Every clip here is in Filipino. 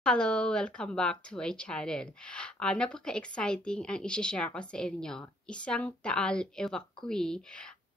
Hello! Welcome back to my channel. Ah, napaka-exciting ang isi-share ko sa inyo. Isang Taal evacuee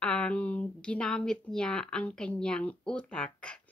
ang ginamit niya ang kanyang utak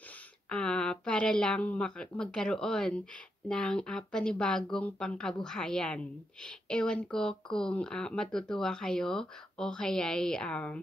ah, para lang magkaroon ng ah, panibagong pangkabuhayan. Ewan ko kung ah, matutuwa kayo o kaya'y ah,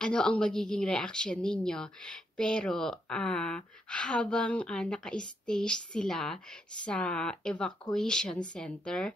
ano ang magiging reaction ninyo. Pero ah, habang ah, naka-stage sila sa evacuation center,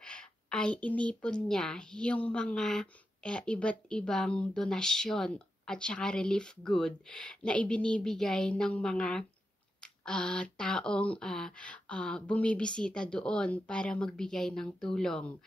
ay inipon niya yung mga eh, iba't ibang donasyon at saka relief good na ibinibigay ng mga ah, taong ah, ah, bumibisita doon para magbigay ng tulong.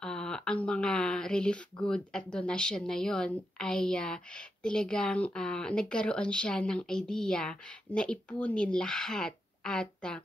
Ah, ang mga relief good at donasyon na yon ay ah, talagang ah, nagkaroon siya ng idea na ipunin lahat at ah,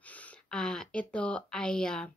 ah, ito ay ah,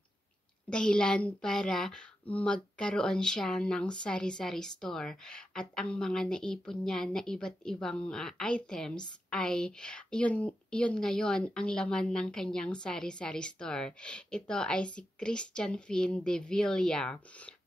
dahilan para magkaroon siya ng sari-sari store at ang mga naipon niya na iba't ibang ah, items ay yun yun ngayon ang laman ng kanyang sari-sari store. Ito ay si Christian Fin de Villa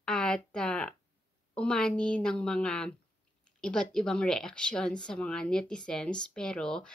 at ah, umani ng mga iba't ibang reaction sa mga netizens pero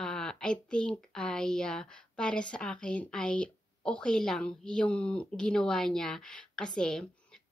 ah, I think ay ah, para sa akin ay okay lang yung ginawa niya kasi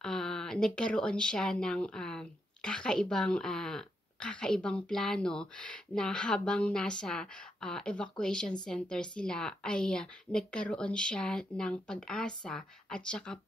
ah, nagkaroon siya ng ah, kakaibang ah, kakaibang plano na habang nasa ah, evacuation center sila ay ah, nagkaroon siya ng pag-asa at saka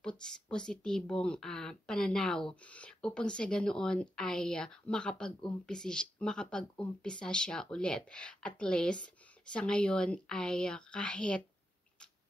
positibong ah, pananaw upang sa ganoon ay ah, makapag-umpisa, makapag-umpisa siya ulit. At least sa ngayon ay ah, kahit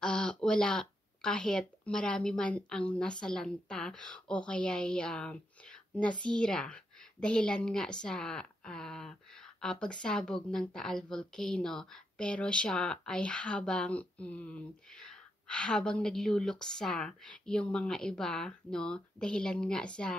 ah, wala kahit marami man ang nasalanta o kaya'y ah, nasira. Dahilan nga sa ah, ah, pagsabog ng Taal Volcano pero siya ay habang mm, habang nagluluksa yung mga iba no? Dahilan nga sa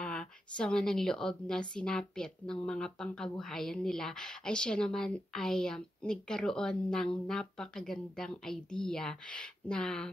sama ng loob na sinapit ng mga pangkabuhayan nila ay siya naman ay um, nagkaroon ng napakagandang idea na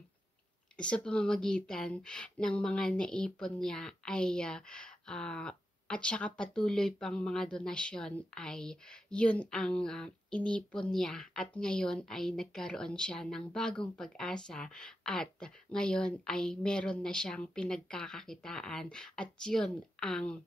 sa pamamagitan ng mga naipon niya ay ah, ah, at saka patuloy pang mga donasyon ay yun ang ah, inipon niya at ngayon ay nagkaroon siya ng bagong pag-asa at ngayon ay meron na siyang pinagkakakitaan at yun ang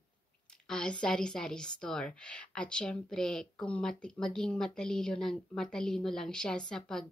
ah, sari-sari store. At syempre, kung mati- maging matalino, ng, matalino lang siya sa pag,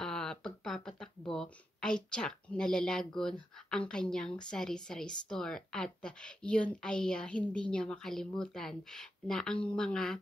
ah, pagpapatakbo, ay tsak nalalagon ang kanyang sari-sari store at yun ay ah, hindi niya makalimutan na ang mga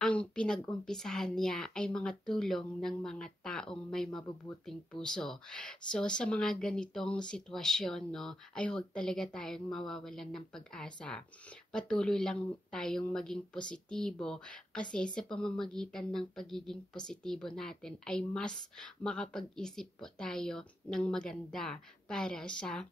ang pinag-umpisahan niya ay mga tulong ng mga taong may mabubuting puso. So sa mga ganitong sitwasyon no, ay huwag talaga tayong mawawalan ng pag-asa. Patuloy lang tayong maging positibo kasi sa pamamagitan ng pagiging positibo natin ay mas makapag-isip po tayo ng maganda para sa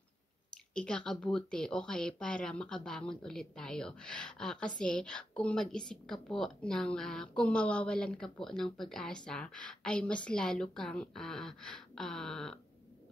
ikakabuti o kaya para makabangon ulit tayo. Ah, kasi kung mag-isip ka po ng ah, kung mawawalan ka po ng pag-asa ay mas lalo kang ah, ah,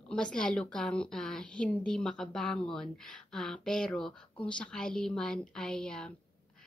mas lalo kang ah, hindi makabangon Ah, pero kung sakali man ay ah,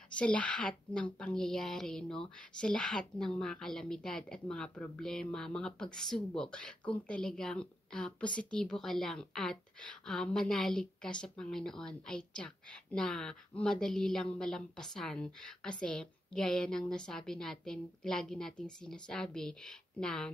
sa lahat ng pangyayari, no? Sa lahat ng mga kalamidad at mga problema, mga pagsubok, kung talagang ah, positibo ka lang at ah, manalig ka sa Panginoon, ay tsak na madali lang malampasan. Kasi gaya ng nasabi natin, lagi nating sinasabi na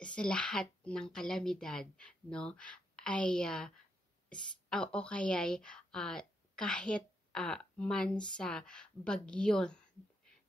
sa lahat ng kalamidad, no, ay ah, o kaya ah, kahit ah, man sa bagyo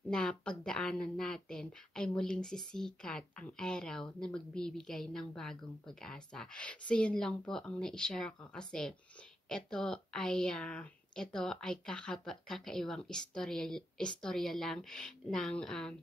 na pagdaanan natin ay muling sisikat ang araw na magbibigay ng bagong pag-asa. So yun lang po ang na-share ko kasi ito ay ah, ito ay kakapa, kakaibang istorya, istorya lang ng ah,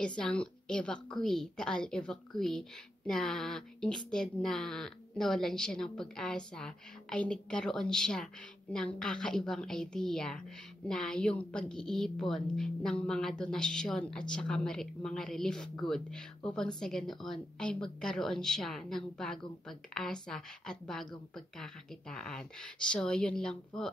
isang evacuee, Taal evacuee na instead na nawalan siya ng pag-asa, ay nagkaroon siya ng kakaibang idea na yung pag-iipon ng mga donasyon at saka mga relief good upang sa ganoon ay magkaroon siya ng bagong pag-asa at bagong pagkakakitaan. So, yun lang po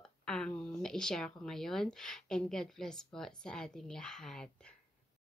ang ma-share ko ngayon and God bless po sa ating lahat.